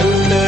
I don't know.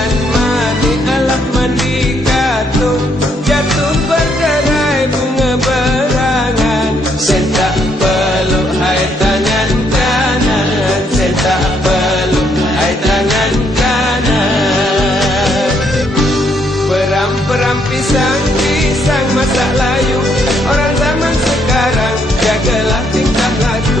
Pisang, pisang masak layu. Orang zaman sekarang jagalah tingkah laku.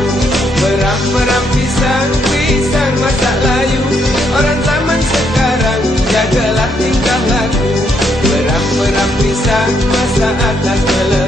Meram-meram pisang, pisang masak layu. Orang zaman sekarang jagalah tingkah laku. Meram-meram pisang masak atas kelapa